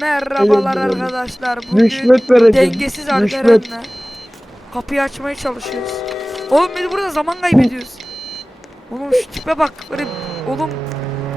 Merhabalar diyorum. arkadaşlar. Bugün Rüşvet vereceğim. dengesiz. Alperen'le kapıyı açmaya çalışıyoruz. Oğlum biz burada zaman kaybediyoruz. Oğlum şu tipe bak. Böyle, oğlum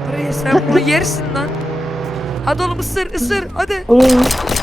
buraya sen bunu yersin lan. Hadi oğlum ısır ısır hadi.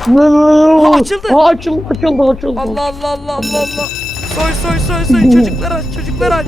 Ha, açıldı. Ha, açıldı açıldı açıldı. Allah Allah Allah Allah Allah. Soy soy soy soy çocuklar aç çocuklar aç.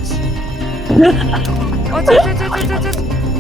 Aç aç aç aç aç aç. aç.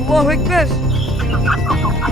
Allahu Ekber.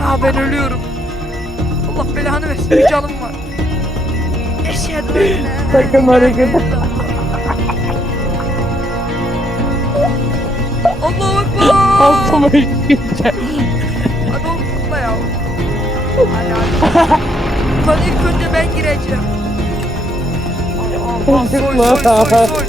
Aa ben ölüyorum. Allah belanı versin bir canım var. Eşhedü Sakın hareket. Allahu Ekber. Altıma. Hadi oğlum tutma ya. Ulan ilk önce ben gireceğim. Allah Allah soy soy soy soy.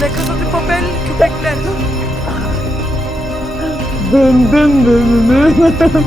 Ne bir papel köpekler. Dın dın dın dın.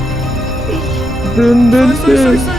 Dın dın soy soy soy dın. soy.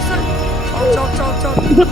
Çal çal çal çal.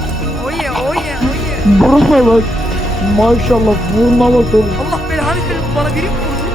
Oye oye oye. Buruna bak. Maşallah buruna bak oğlum. Allah belanı versin bana biri mi vurdu?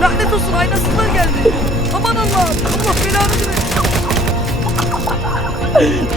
Lanet olsun aynasızlar geldi. Aman Allah'ım Allah belanı versin.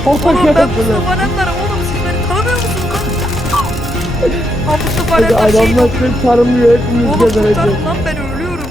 Oğlum ben Mustafa Nemler'im oğlum siz beni tanımıyor musunuz lan? Ha Mustafa Hadi Nemler şey adamlar seni tarımıyor hepimiz Oğlum gebereceğiz. kurtarın lan ben ölüyorum.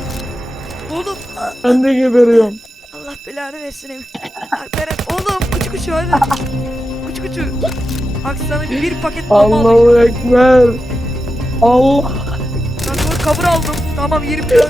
Oğlum Ben de geberiyorum. Allah belanı versin evi. Alperen oğlum kuçu kuçu hadi. Kuçu kuçu. Bak sana bir paket mama aldım. Allahu Ekber. Allah. Ben dur kabur aldım. Tamam 24.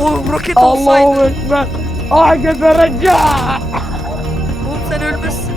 Oğlum roket olsaydı. Allahu Ekber. Ah gebereceğim. Oğlum sen ölmezsin.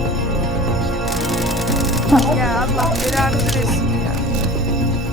ya Allah belanı versin ya.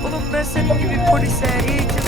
Oğlum ben senin gibi polise eğitim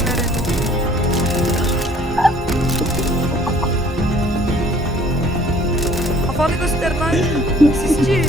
Kafanı göster lan. Sisçi.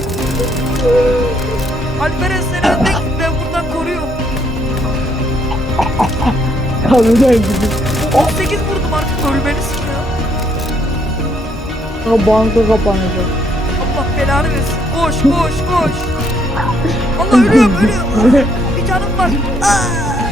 Alperen sen önden git ben buradan koruyorum. Kabinen gidip. 18 vurdum artık ölmelisin ya. Ha, banka kapanacak. Allah belanı versin. Koş koş koş. Allah ölüyorum ölüyorum. Bir canım var. Aa!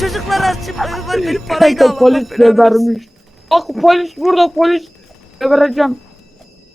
Çocuklar aç çocuklar benim parayı da al. Kanka Allah polis belanı versin. gebermiş. Bak polis burada polis. Gebereceğim.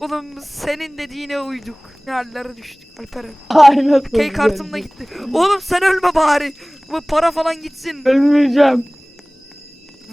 Oğlum senin dediğine uyduk. Ne hallere düştük Alperen. Aynen. Key kartımla gitti. Oğlum sen ölme bari. Bu para falan gitsin. Ölmeyeceğim.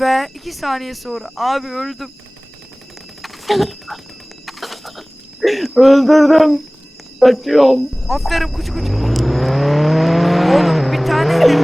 Ve iki saniye sonra abi öldüm. Öldürdüm. Kaçıyorum. Aferin kuçu kuçu. Oğlum bir tane yürü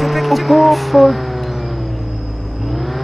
köpekçi bulmuş.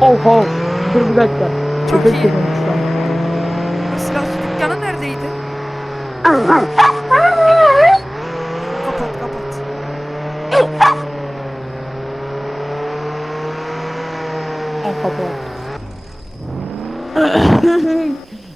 Oho. Dur bir dakika. Çok Köpek iyi. de konuşacağım. Silahlı dükkanı neredeydi? Kapat kapat.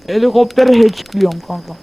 Helikopteri hatchliyorum kanka.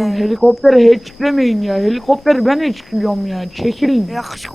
Oğlum, He. helikopteri hatchlemeyin ya. Helikopteri ben hatchliyorum ya. Çekilin. Yakış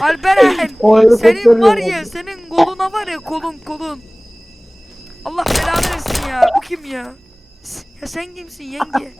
Alperen O senin var ya senin koluna var ya kolun kolun. Allah belanı versin ya. Bu kim ya? Ya sen kimsin yenge?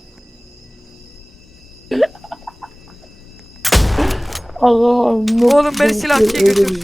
Allah'ım. Oğlum beni bir silahçıya şey götür. öyle-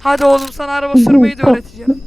Hadi oğlum sana araba sürmeyi de öğreteceğim.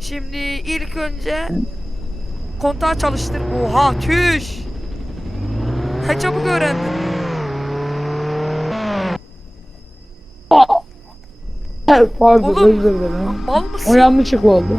Şimdi ilk önce kontağı çalıştır. Oha tüş. Ne çabuk öğrendin. Pardon Oğlum. özür dilerim. Mal O mısın? yanlışlıkla oldu.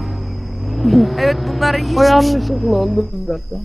Evet bunlar hiç O yanlışlıkla oldu dakika.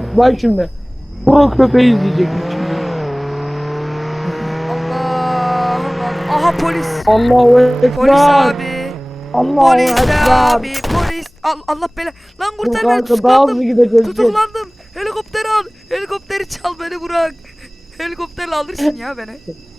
Bak şimdi. Pro köpeği izleyecekmiş şimdi. Allah Allah. Aha polis. Allahu Ekber. Polis abi. Allahu Polis Ekber. abi. Polis. Al, Allah bela. Lan Dur kurtar beni kanka daha tutuklandım. Tutuklandım. Helikopteri al. Helikopteri çal beni bırak. Helikopterle alırsın ya beni.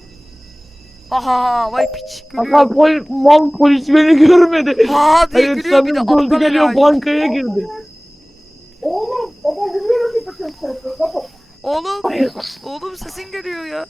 Aha vay piç gülüyor. polis, mal polis beni görmedi. Ha diye Hayır gülüyor bir de aptal geliyor enayi. bankaya girdi. Oğlum. Oğlum sesin geliyor ya.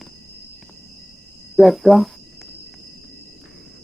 Bir dakika.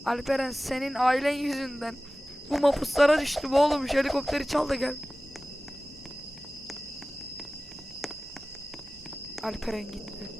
Alperen senin ailen yüzünden bu mapuslara düştüm oğlum şu helikopteri çal da gel. Alperen gitti.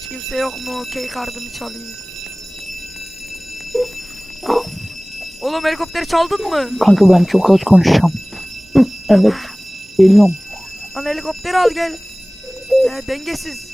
Hiç kimse yok mu? Key kartını çalayım. Oğlum helikopteri çaldın mı? Kanka ben çok az konuşacağım. evet. Geliyorum. Lan helikopteri al gel. Ya dengesiz.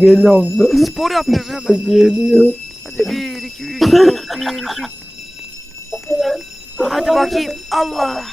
Geliyorum. Spor yapıyorum ya ben. Geliyor. Hadi 1 2 3 4 1 2 Hadi bakayım. Allah.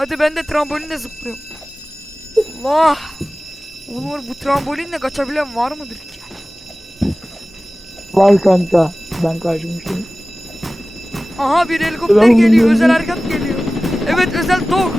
Hadi ben de trambolinle zıplıyorum. Allah. Oğlum bu trambolinle kaçabilen var mıdır ki? Var kanka. Ben kaçmışım. Aha bir helikopter geliyor. Özel harekat geliyor. Evet özel dog.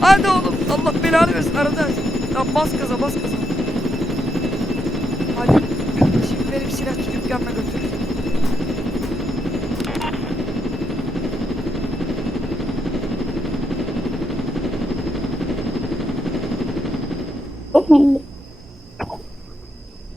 Hadi oğlum. Allah belanı versin arada. Tamam bas gaza bas gaza. Hadi. Şimdi benim silahçı dükkanına götür.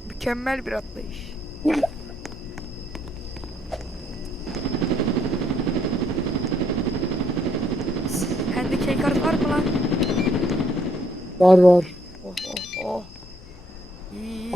Mükemmel bir atlayış. Sende key kart var mı lan? Var var. Oh oh oh. İyi.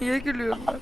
Niye gülüyorsun lan?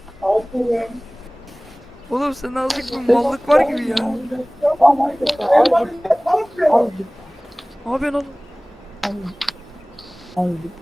Oğlum senin azıcık bir mallık var gibi ya. Ne yapıyorsun oğlum? Azıcık.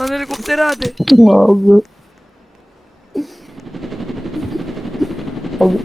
Lan helikopteri hadi. Abi. Abi.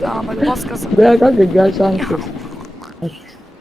Tamam hadi bas gaza. Veya kanka gel sen sür.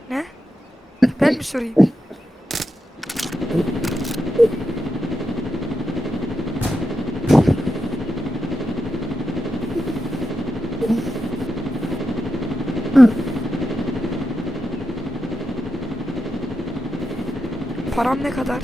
Ne? Ben mi sorayım? Param ne kadar?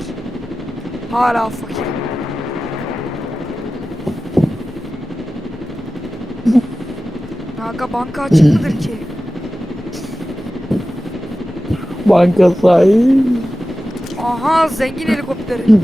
Hala fakir. Kanka banka açık mıdır ki? Banka sahibi. Aha zengin helikopteri.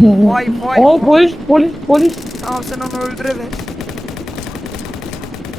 Vay vay. Aa polis polis polis. Tamam sen onu öldürever.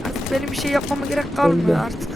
Artık benim bir şey yapmama gerek kalmıyor artık.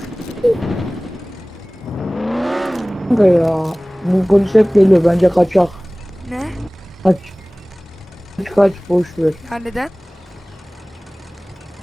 Kanka ya. Bu polis hep geliyor bence kaçak. Ne? Kaç. Kaç kaç boş ver. Ya neden?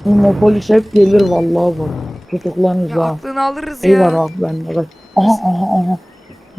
O polis hep gelir vallahi bak. Tutuklanırız Ya ha. aklını alırız ya. abi bende kaç. Aha aha aha.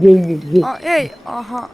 Gel gel gel. Aa, hey aha.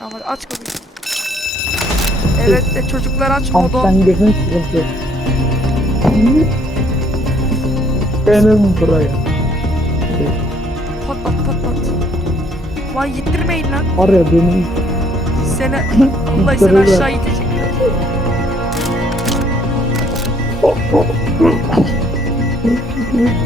Hadi aç kapıyı. Evet de çocuklar aç Tamam modon. sen gözün sıkıntı. Benim buraya. Pat. Lan yittirmeyin lan. Var ya benim Seni Allah seni aşağı itecekler.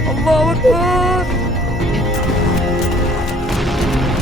Allahu Ekber.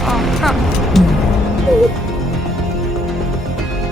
Aha.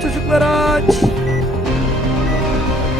Çocuklar aç.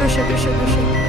Döşe döşe döşe.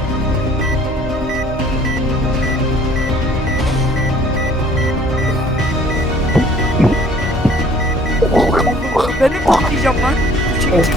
Ben mi patlayacağım lan? Çık çık.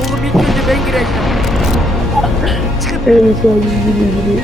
Oğlum önce ben gireceğim. Çıkın. Evet abi gibi.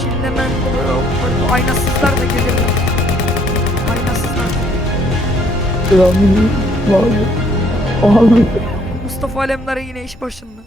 Şimdi hemen böyle aynasızlar da gelir. Aynasızlar. Selamünaleyküm. Abi. Abi. Mustafa Alemdar'a yine iş başında.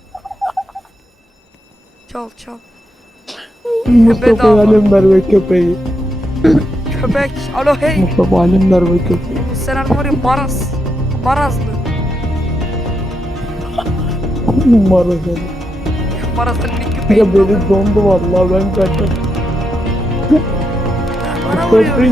Çal çal. Mustafa. Alemdar ve köpeği. Köpek. Alo hey. Mustafa ve köpeği. Sen artık var ya maraz. Marazlı. Numara seni. Marazlı bir köpeği. Ya beni dondu vallahi ben kaçtım. Bana vuruyor.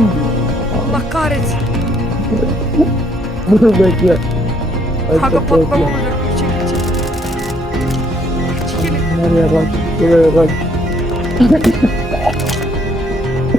Allah kahretsin. Dur bekle. Kanka patlama olacak. Çekil çekil. Çekilin. Nereye kaç? Buraya kaç.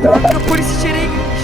Kanka polis içeriye girmiş.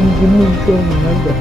Bir şey olmuyor nerede?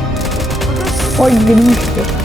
Ay benim işte.